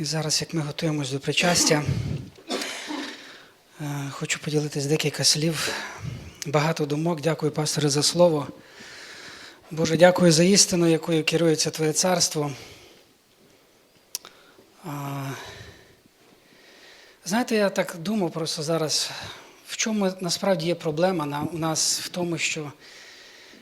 І зараз, як ми готуємось до причастя, е, хочу поділитись декілька слів. Багато думок. Дякую, пасторе, за слово. Боже, дякую за істину, якою керується Твоє царство. Знаєте, я так думав просто зараз, в чому насправді є проблема у нас в тому, що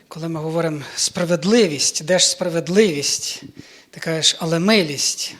коли ми говоримо справедливість, де ж справедливість, ти кажеш, але милість.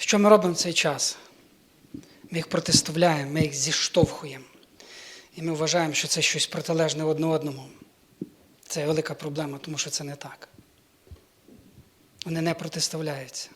Що ми робимо в цей час? Ми їх протиставляємо, ми їх зіштовхуємо. І ми вважаємо, що це щось протилежне одне одному. Це велика проблема, тому що це не так. Вони не протиставляються.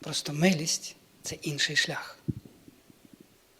Просто милість це інший шлях.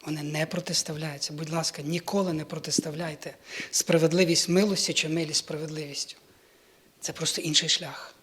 Вони не протиставляються. Будь ласка, ніколи не протиставляйте справедливість милості чи милість справедливістю. Це просто інший шлях.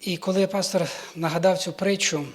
І коли пастор нагадав цю притчу,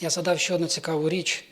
я згадав ще одну цікаву річ.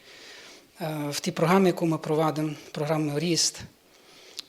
Е, В тій програмі, яку ми провадимо, програму Ріст,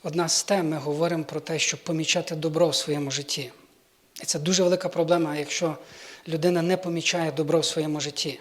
одна з тем ми говоримо про те, щоб помічати добро в своєму житті. І це дуже велика проблема, якщо людина не помічає добро в своєму житті.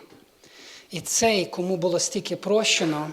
І цей, кому було стільки прощено,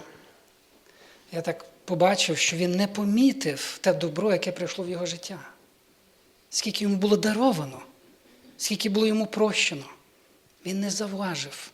я так побачив, що він не помітив те добро, яке прийшло в його життя. Скільки йому було даровано, скільки було йому прощено. Він не завважив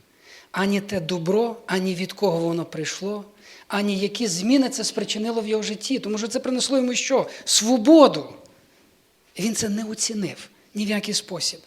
ані те добро, ані від кого воно прийшло, ані які зміни це спричинило в його житті. Тому що це принесло йому що? Свободу. Він це не оцінив ні в який спосіб.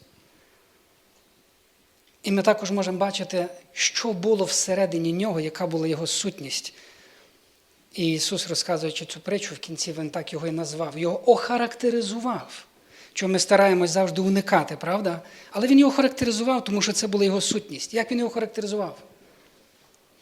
І ми також можемо бачити, що було всередині нього, яка була його сутність. І Ісус, розказуючи цю притчу, в кінці Він так його і назвав, його охарактеризував. Чого ми стараємось завжди уникати, правда? Але він його характеризував, тому що це була його сутність. Як він його характеризував?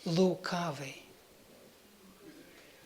Лукавий.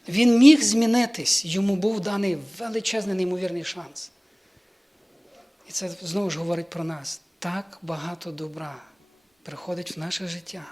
Він міг змінитись, йому був даний величезний неймовірний шанс. І це знову ж говорить про нас. Так багато добра приходить в наше життя.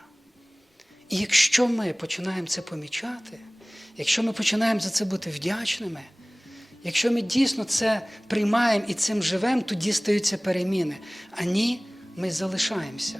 І якщо ми починаємо це помічати, якщо ми починаємо за це бути вдячними, якщо ми дійсно це приймаємо і цим живемо, тоді стаються переміни. А ні, ми залишаємося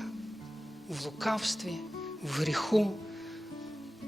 в лукавстві, в гріху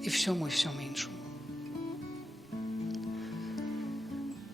і всьому, і всьому іншому.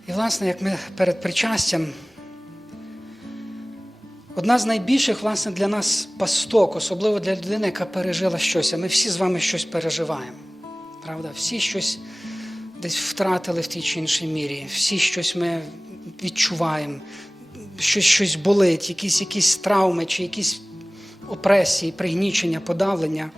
І, власне, як ми перед причастям, одна з найбільших, власне, для нас пасток, особливо для людини, яка пережила щось, а ми всі з вами щось переживаємо. Правда? Всі щось десь втратили в тій чи іншій мірі, всі щось ми відчуваємо, щось щось болить, якісь, якісь травми чи якісь опресії, пригнічення, подавлення.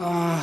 А,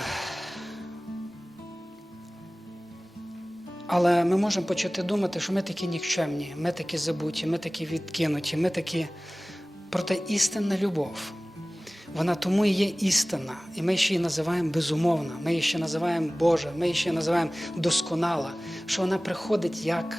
Але ми можемо почати думати, що ми такі нікчемні, ми такі забуті, ми такі відкинуті, ми такі. Проте істинна любов. Вона тому і є істина. І ми ще її називаємо безумовна, ми її ще називаємо Божа, ми її ще називаємо досконала, що вона приходить як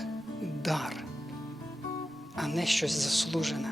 дар, а не щось заслужене.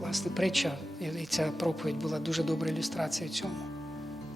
Власне, притча і ця проповідь була дуже добра ілюстрацією цьому.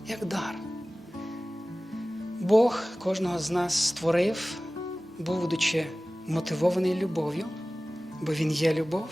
Як дар. Бог кожного з нас створив, будучи мотивований любов'ю, бо Він є любов.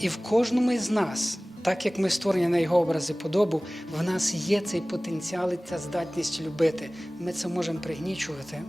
І в кожному із нас, так як ми створені на його образ і подобу, в нас є цей потенціал і ця здатність любити. Ми це можемо пригнічувати.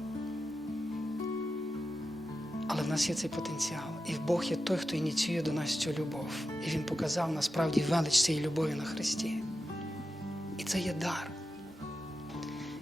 Але в нас є цей потенціал. І Бог є той, хто ініціює до нас цю любов. І Він показав насправді велич цієї любові на Христі. І це є дар.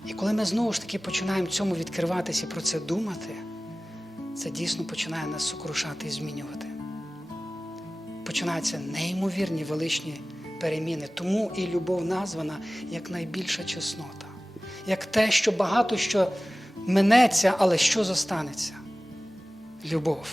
І коли ми знову ж таки починаємо цьому відкриватися і про це думати, це дійсно починає нас сокрушати і змінювати. Починаються неймовірні величні переміни. Тому і любов названа як найбільша чеснота, як те, що багато що минеться, але що зостанеться? Любов.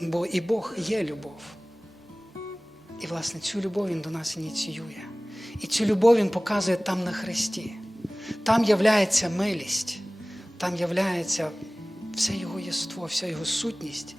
Бо і Бог є любов. І, власне, цю любов Він до нас ініціює. І цю любов Він показує там на Христі. Там являється милість, там являється все його єство, вся його сутність.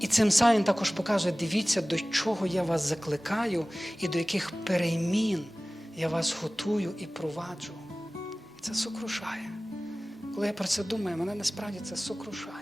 І цим самим також показує, дивіться, до чого я вас закликаю і до яких перемін я вас готую і проваджу. Це сокрушає. Коли я про це думаю, мене насправді це сокрушає.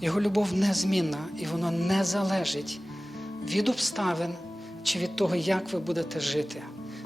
Його любов незмінна і воно не залежить від обставин чи від того, як ви будете жити.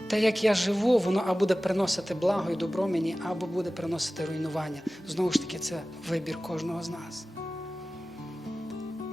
Те, як я живу, воно або буде приносити благо і добро мені, або буде приносити руйнування. Знову ж таки, це вибір кожного з нас.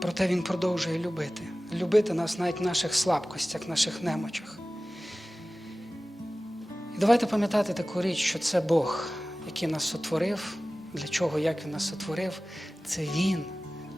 Проте Він продовжує любити. Любити нас навіть в наших слабкостях, наших немочах. І давайте пам'ятати таку річ, що це Бог, який нас сотворив, для чого, як Він нас сотворив, це Він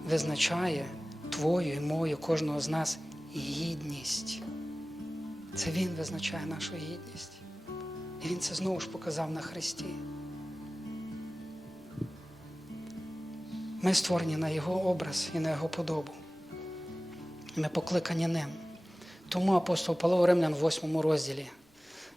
визначає твою і мою, кожного з нас гідність. Це Він визначає нашу гідність. І Він це знову ж показав на Христі. Ми створені на Його образ і на Його подобу. Ми покликані ним. Тому апостол Павло Римлян в 8 розділі.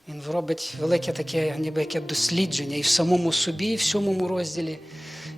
Він робить велике таке, ніби яке дослідження і в самому собі, і в сьомому розділі,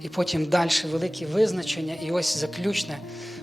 і потім далі великі визначення. І ось заключне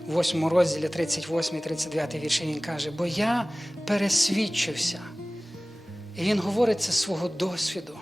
в 8 розділі, 38 і 39 вірші він каже, бо я пересвідчився. І він говорить це з свого досвіду.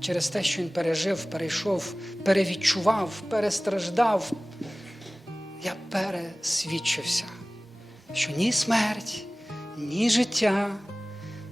Через те, що він пережив, перейшов, перевідчував, перестраждав. Я пересвідчився, що ні смерть, ні життя,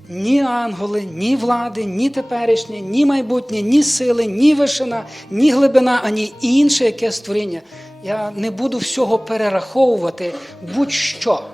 ні ангели, ні влади, ні теперішнє, ні майбутнє, ні сили, ні вишина, ні глибина, ані інше яке створіння. Я не буду всього перераховувати будь-що,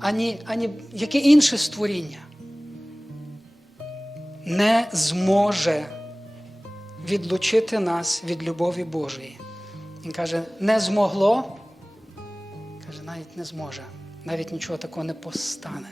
ані, ані яке інше створіння не зможе відлучити нас від любові Божої. Він каже, не змогло, каже, навіть не зможе, навіть нічого такого не постане.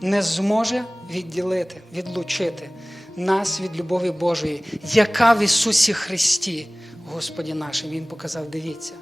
Не зможе відділити, відлучити нас від любові Божої, яка в Ісусі Христі, Господі нашим. Він показав, дивіться.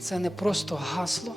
Це не просто гасло,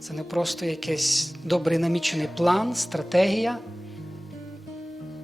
це не просто якийсь добрий намічений план, стратегія.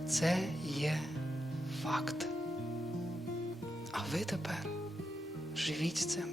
Це є факт. А ви тепер живіть цим.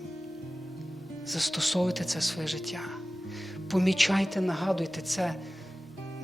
Застосовуйте це своє життя. Помічайте, нагадуйте це,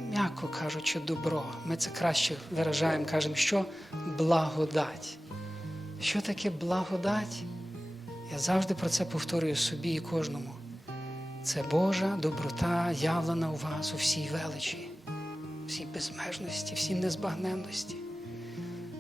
м'яко кажучи, добро. Ми це краще виражаємо, кажемо, що благодать. Що таке благодать? Я завжди про це повторюю собі і кожному. Це Божа доброта явлена у вас у всій величі всій безмежності, всій незбагненності.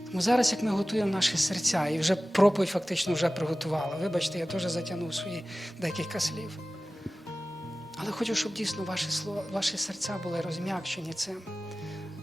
Тому зараз, як ми готуємо наші серця, і вже проповідь фактично вже приготувала. Вибачте, я теж затягнув свої декілька слів. Але хочу, щоб дійсно ваші слова, ваші серця були розм'якшені цим,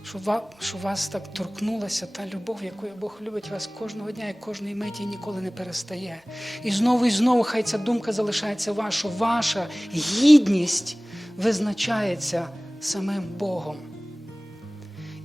щоб, ва, щоб вас так торкнулася та любов, якою Бог любить вас кожного дня і кожної миті ніколи не перестає. І знову і знову хай ця думка залишається ваша. Ваша гідність визначається самим Богом.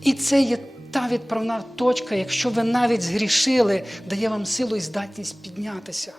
І це є та відправна точка, якщо ви навіть згрішили, дає вам силу і здатність піднятися.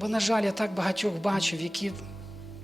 Бо, на жаль, я так багатьох бачив, які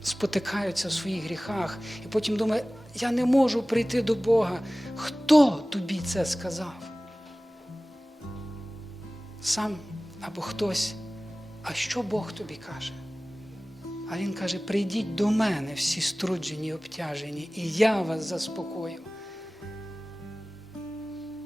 спотикаються в своїх гріхах, і потім думаю, я не можу прийти до Бога. Хто тобі це сказав? Сам або хтось. А що Бог тобі каже? А Він каже: прийдіть до мене всі струджені обтяжені, і я вас заспокою.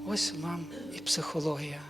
Ось вам і психологія,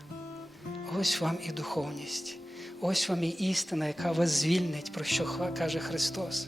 ось вам і духовність, ось вам і істина, яка вас звільнить, про що каже Христос.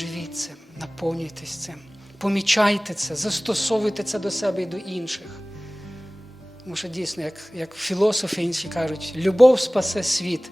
Живіть цим, наповнюйтесь цим, помічайте це, застосовуйте це до себе і до інших. Тому що дійсно, як як філософи інші кажуть, любов спасе світ.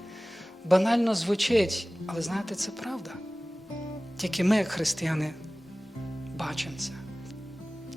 Банально звучить, але знаєте, це правда. Тільки ми, як християни, бачимо це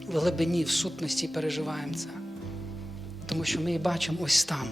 в глибині, в сутності переживаємо це. Тому що ми її бачимо ось там.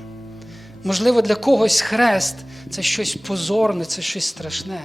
Можливо, для когось хрест це щось позорне, це щось страшне.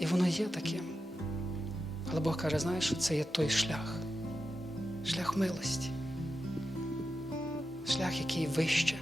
І воно є таким. Але Бог каже, знаєш, це є той шлях. Шлях милості. Шлях, який вище.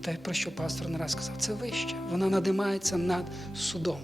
Те, про що пастор не раз сказав, це вище. Вона надимається над судом.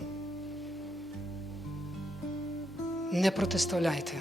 Не протиставляйте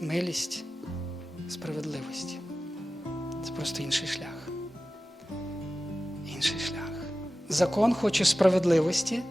милість справедливості. Це просто інший шлях. Інший шлях. Закон хоче справедливості,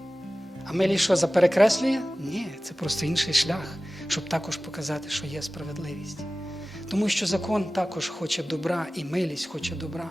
а милі що заперекреслює? Ні, це просто інший шлях, щоб також показати, що є справедливість. Тому що закон також хоче добра і милість хоче добра.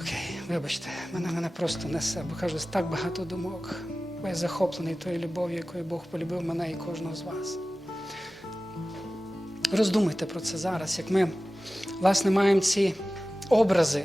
Окей, вибачте, мене, мене просто несе, бо кажу, так багато думок. Бо я захоплений тою любов'ю, якою Бог полюбив мене і кожного з вас. Роздумуйте про це зараз, як ми, власне, маємо ці образи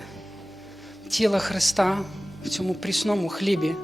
тіла Христа в цьому прісному хлібі.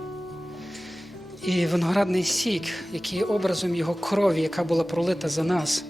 І виноградний сік, який є образом Його крові, яка була пролита за нас,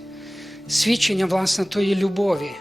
свідчення, власне, тої любові,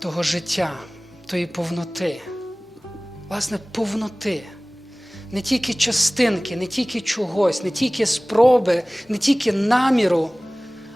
того життя, тої повноти, власне, повноти. Не тільки частинки, не тільки чогось, не тільки спроби, не тільки наміру,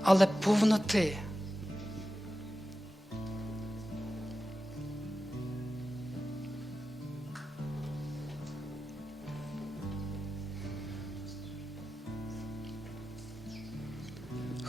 але повноти.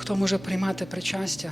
Хто може приймати причастя?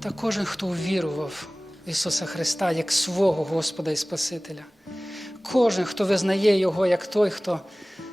Та кожен, хто увірував в Ісуса Христа як свого Господа і Спасителя. Кожен, хто визнає Його як той, хто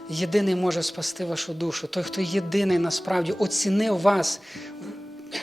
єдиний може спасти вашу душу, той, хто єдиний насправді оцінив вас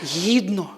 гідно.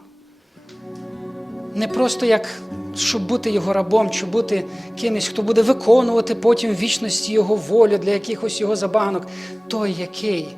Не просто як щоб бути його рабом, чи бути кимось, хто буде виконувати потім в вічності його волю для якихось його забаганок. Той, який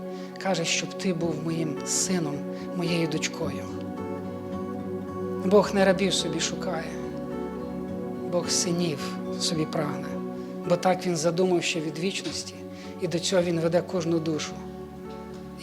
каже, щоб ти був моїм сином, моєю дочкою. Бог не рабів собі шукає, Бог синів собі прагне, бо так Він задумав ще від вічності, і до цього Він веде кожну душу.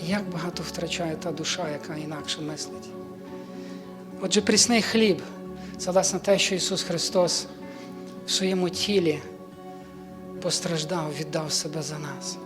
Як багато втрачає та душа, яка інакше мислить. Отже, прісний хліб це власне те, що Ісус Христос в своєму тілі постраждав, віддав себе за нас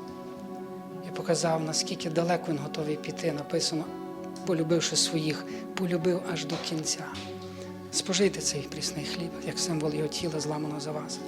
показав, наскільки далеко Він готовий піти. Написано, полюбивши своїх, полюбив аж до кінця. Спожийте цей прісний хліб, як символ його тіла, зламаного за вас.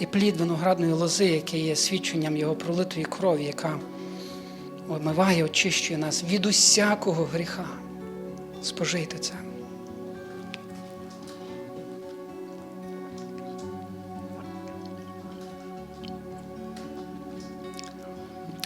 І плід виноградної лози, який є свідченням його пролитої крові, яка омиває, очищує нас від усякого гріха. Спожийте це.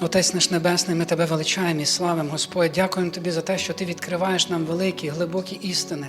Отець наш Небесний, ми тебе величаємо і славимо, Господь. Дякуємо Тобі за те, що Ти відкриваєш нам великі, глибокі істини,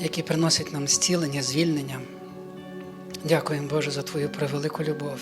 які приносять нам зцілення, звільнення. Дякуємо, Боже, за Твою превелику любов,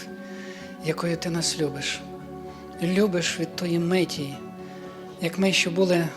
якою Ти нас любиш. Любиш від тої миті, як ми ще були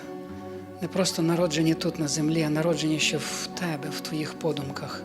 не просто народжені тут на землі, а народжені ще в Тебе, в Твоїх подумках.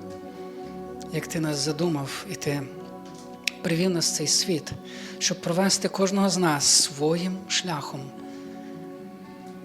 Як Ти нас задумав і Ти привів нас в цей світ, щоб провести кожного з нас своїм шляхом.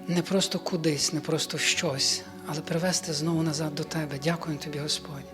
Не просто кудись, не просто щось, але привести знову назад до Тебе. Дякую Тобі, Господь,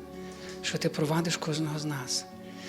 що Ти провадиш кожного з нас,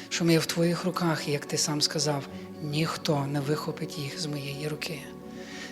що ми є в Твоїх руках, і як Ти сам сказав, ніхто не вихопить їх з моєї руки.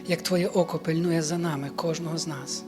Як Твоє око пильнує за нами, кожного з нас.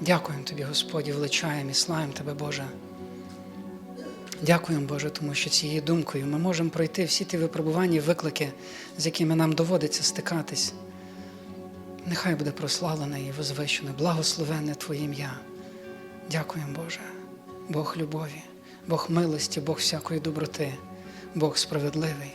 Дякуємо Тобі, Господь, і величаємо і славимо Тебе, Боже. Дякуємо, Боже, тому що цією думкою ми можемо пройти всі ті випробування і виклики, з якими нам доводиться стикатись. Нехай буде прославлене і возвищене, благословенне Твоє ім'я. Дякуємо, Боже, Бог любові, Бог милості, Бог всякої доброти, Бог справедливий,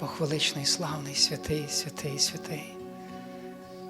Бог величний, славний, святий, святий, святий.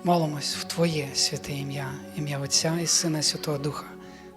Молимось в Твоє святе ім'я, ім'я Отця і Сина Святого Духа.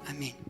Амінь.